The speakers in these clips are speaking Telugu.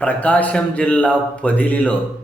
ప్రకాశం జిల్లా పొదిలిలో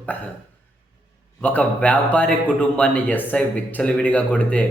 ఒక వ్యాపారి కుటుంబాన్ని ఎస్ఐ విచ్చలవిడిగా కొడితే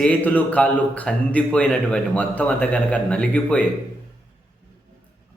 చేతులు కాళ్ళు కందిపోయినటువంటి మొత్తం అంతా కనుక నలిగిపోయి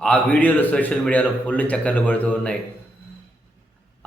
ఆ వీడియోలు సోషల్ మీడియాలో ఫుల్ చక్కర్లు కొడుతూ ఉన్నాయి.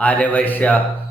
ఆర్యవైశ్య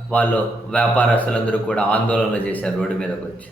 వాళ్ళు వ్యాపారస్తులందరూ కూడా ఆందోళన చేశారు రోడ్డు మీదకి వచ్చి.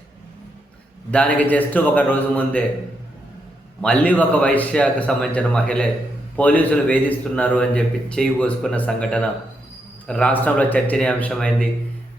దానికి జస్ట్ ఒక రోజు ముందే మళ్ళీ ఒక వైశ్యకు సంబంధించిన మహిళ పోలీసులు వేధిస్తున్నారు అని చెప్పి చేయి కోసుకున్న సంఘటన రాష్ట్రంలో చర్చనీయాంశమైంది.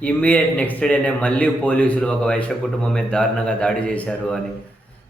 ఇమ్మీడియట్ నెక్స్ట్ డేనే మళ్ళీ పోలీసులు ఒక వైశ్య కుటుంబం మీద దారుణంగా దాడి చేశారు అని.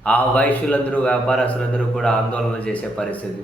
ఆ వైశ్యులందరూ వ్యాపారస్తులందరూ కూడా ఆందోళన చేసే పరిస్థితి.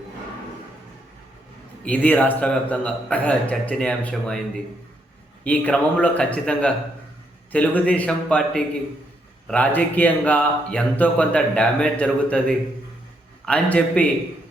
ఇది రాష్ట్ర వ్యాప్తంగా చర్చనీయాంశమైంది. అయింది ఈ క్రమంలో ఖచ్చితంగా తెలుగుదేశం పార్టీకి రాజకీయంగా ఎంతో కొంత డ్యామేజ్ జరుగుతుంది అని చెప్పి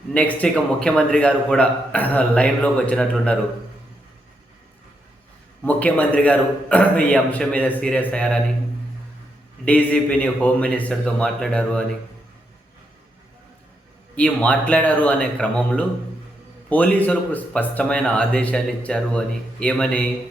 నెక్స్ట్ ఇక ముఖ్యమంత్రి గారు కూడా లైన్లోకి వచ్చినట్లున్నారు. ముఖ్యమంత్రి గారు ఈ అంశం మీద సీరియస్ అయ్యారని డీజీపీని హోమ్ మినిస్టర్తో మాట్లాడారు అని. ఈ మాట్లాడారు అనే క్రమంలో పోలీసులకు స్పష్టమైన ఆదేశాలు ఇచ్చారు అని. ఏమని?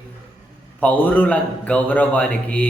పౌరుల గౌరవానికి.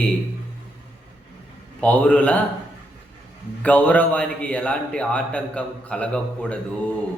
పౌరుల గౌరవానికి ఎలాంటి ఆటంకం కలగకూడదు.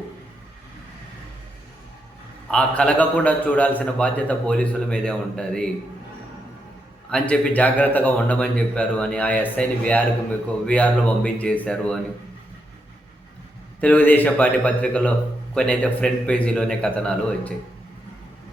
ఆ కలగకుండా చూడాల్సిన బాధ్యత పోలీసుల మీదే ఉంటుంది. అని చెప్పి జాగ్రత్తగా ఉండమని చెప్పారు అని ఆ ఎస్ఐని విఆర్కి మీకు విఆర్లో పంపించేశారు అని. తెలుగుదేశం పార్టీ పత్రికలో కొన్ని అయితే ఫ్రంట్ పేజీలోనే కథనాలు వచ్చాయి.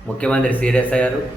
ముఖ్యమంత్రి సీరియస్ అయ్యారు.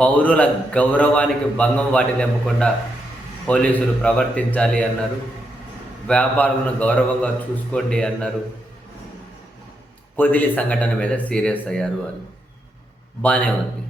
పౌరుల గౌరవానికి భంగం వాటి లేకుండా పోలీసులు ప్రవర్తించాలి అన్నారు. వ్యాపారులను గౌరవంగా చూసుకోండి అన్నారు. పొదిలి సంఘటన మీద సీరియస్ అయ్యారు అని బాగానే ఉంది.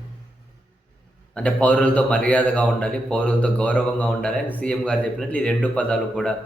అంటే పౌరులతో మర్యాదగా ఉండాలి పౌరులతో గౌరవంగా ఉండాలి అని సీఎం గారు చెప్పినట్లు ఈ రెండు పదాలు కూడా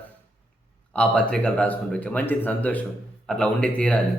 ఆ పత్రికలు రాసుకుంటూ వచ్చాయి. మంచిది సంతోషం. అట్లా ఉండి తీరాలి.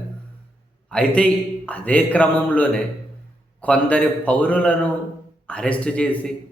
అయితే అదే క్రమంలోనే కొందరి పౌరులను అరెస్ట్ చేసి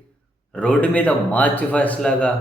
రోడ్డు మీద మార్చ్ ఫాస్ట్ లాగా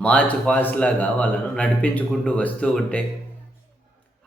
మార్చ్ ఫాస్ట్ లాగా వాళ్ళను నడిపించుకుంటూ వస్తూ ఉంటే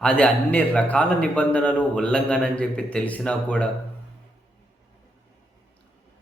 అది అన్ని రకాల నిబంధనలు ఉల్లంఘన అని చెప్పి తెలిసినా కూడా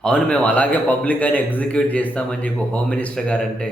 అవును మేము అలాగే పబ్లిక్గానే ఎగ్జిక్యూట్ చేస్తామని చెప్పి హోమ్ మినిస్టర్ గారు అంటే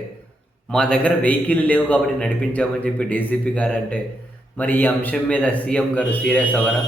మా దగ్గర వెహికల్ లేవు కాబట్టి నడిపించామని చెప్పి డీసీపీ గారు అంటే మరి ఈ అంశం మీద సీఎం గారు సీరియస్ అవరా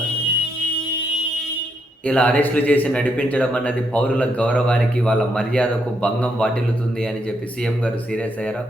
ఇలా అరెస్టులు చేసి నడిపించడం అన్నది పౌరుల గౌరవానికి వాళ్ళ మర్యాదకు భంగం వాటిల్లుతుంది అని చెప్పి సీఎం గారు సీరియస్ అయ్యారా.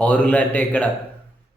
పౌరులు అంటే ఇక్కడ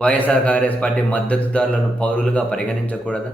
వైఎస్ఆర్ కాంగ్రెస్ పార్టీ మద్దతుదారులను పౌరులుగా పరిగణించకూడదా.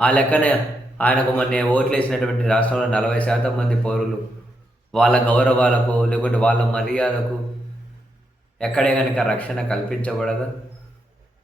ఆ లెక్కనే ఆయనకు మొన్న ఓట్లు వేసినటువంటి రాష్ట్రంలో నలభై శాతం మంది పౌరులు వాళ్ళ గౌరవాలకు లేకుంటే వాళ్ళ మర్యాదకు ఎక్కడే కనుక రక్షణ కల్పించకూడదు.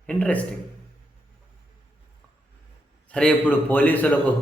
ఇంట్రెస్టింగ్. సరే ఇప్పుడు పోలీసులకు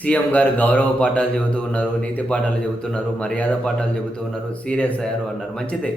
సీఎం గారు గౌరవ పాఠాలు చెబుతూ ఉన్నారు నీతి పాఠాలు చెబుతున్నారు మర్యాద పాఠాలు చెబుతూ ఉన్నారు సీరియస్ అయ్యారు అన్నారు. మంచిదే.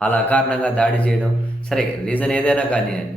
అలా కారణంగా దాడి చేయడం సరే రీజన్ ఏదైనా కానివ్వండి.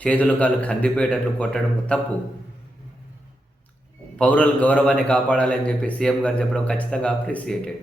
చేతులు కాళ్ళు కందిపోయేటట్లు కొట్టడం తప్పు. పౌరుల గౌరవాన్ని కాపాడాలని చెప్పి సీఎం గారు చెప్పడం ఖచ్చితంగా అప్రిసియేటెడ్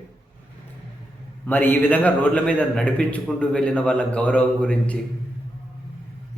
మరి ఈ విధంగా రోడ్ల మీద నడిపించుకుంటూ వెళ్ళిన వాళ్ళ గౌరవం గురించి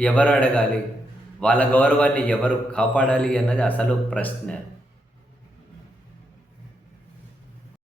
ఎవరు అడగాలి? వాళ్ళ గౌరవాన్ని ఎవరు కాపాడాలి అన్నది అసలు ప్రశ్న.